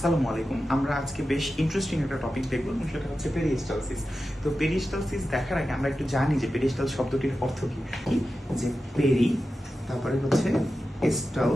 আসসালামু আলাইকুম। আমরা আজকে বেশ ইন্টারেস্টিং একটা টপিক দেখব, এবং সেটা হচ্ছে পেরিস্টালসিস তো পেরিস্টালসিস দেখার আগে আমরা একটু জানি যে পেরিস্টাল শব্দটির অর্থ কি? যে পেরি তারপরে হচ্ছে এস্টাল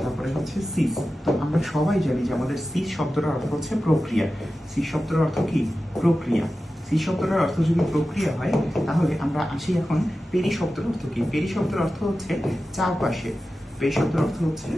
তারপরে হচ্ছে সিস তো আমরা সবাই জানি যে আমাদের সিস শব্দটার অর্থ হচ্ছে প্রক্রিয়া। সিস শব্দটার অর্থ কি? প্রক্রিয়া। সি শব্দটার অর্থ যদি প্রক্রিয়া হয়, তাহলে আমরা আসি এখন পেরি শব্দের অর্থ কি? পেরি শব্দের অর্থ হচ্ছে চারপাশে। পেরি শব্দের অর্থ হচ্ছে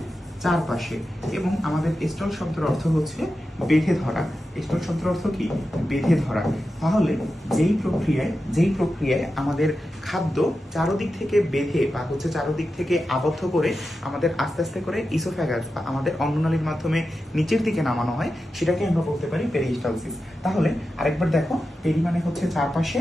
চারপাশে। এবং আমাদের স্টল শব্দের অর্থ হচ্ছে বেঁধে ধরা। স্টল শব্দের অর্থ কি? বেঁধে ধরা। তাহলে যেই প্রক্রিয়ায় যেই প্রক্রিয়ায় আমাদের খাদ্য চারোদিক থেকে বেঁধে বা হচ্ছে চারোদিক থেকে আবদ্ধ করে আমাদের আস্তে আস্তে করে ইসোফ্যাগাস বা আমাদের অন্ননালীর মাধ্যমে নিচের দিকে নামানো হয়, সেটাকে আমরা বলতে পারি পেরিস্টালসিস তাহলে আরেকবার দেখো পেরি মানে হচ্ছে চারপাশে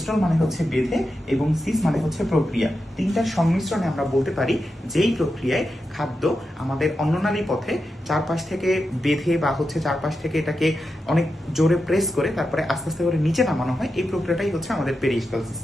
স্টল মানে হচ্ছে বেঁধে এবং সিস মানে হচ্ছে প্রক্রিয়া। তিনটার সংমিশ্রণে আমরা বলতে পারি যেই প্রক্রিয়ায় খাদ্য আমাদের অন্ননালী পথে চারপাশ থেকে বেঁধে বা হচ্ছে চারপাশ থেকে এটাকে অনেক জোরে প্রেস করে তারপরে আস্তে আস্তে করে নিচে নামানো হয়, এই প্রক্রিয়াটাই হচ্ছে আমাদের পেরিস্টালসিস